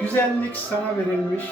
Güzellik sana verilmiş,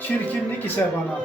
çirkinlik ise bana.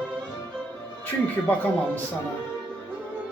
Çünkü bakamam sana.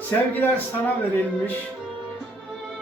Sevgiler sana verilmiş,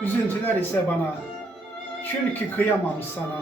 üzüntüler ise bana. Çünkü kıyamam sana.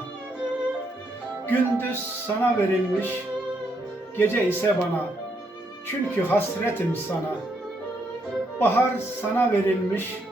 Gündüz sana verilmiş, gece ise bana. Çünkü hasretim sana. Bahar sana verilmiş,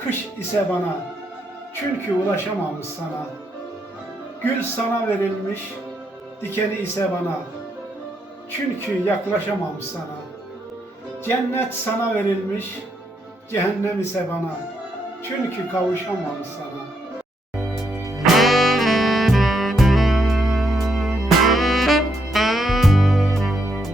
kış ise bana. Çünkü ulaşamam sana. Gül sana verilmiş, dikeni ise bana. Çünkü yaklaşamam sana. Cennet sana verilmiş, cehennem ise bana. Çünkü kavuşamam sana.